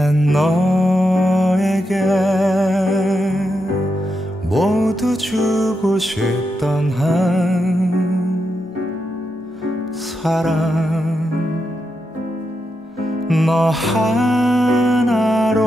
난 너에게 모두 주고 싶던 한 사랑. 너 하나로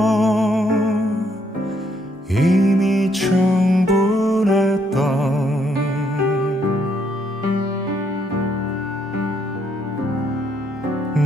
이미 충분했던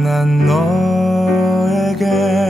난 너에게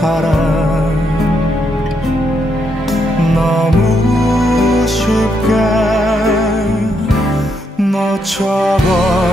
사랑. 너무 쉽게 놓쳐버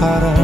사랑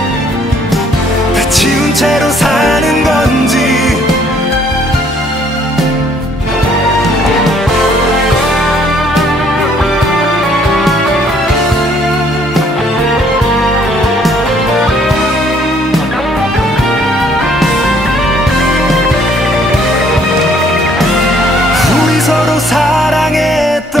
사랑했던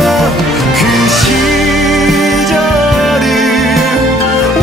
그 시절을 왜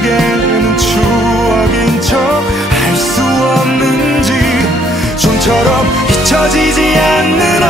내게는 추억인 척 할 수 없는지 좀처럼 잊혀지지 않는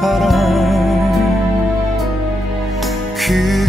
바람. 그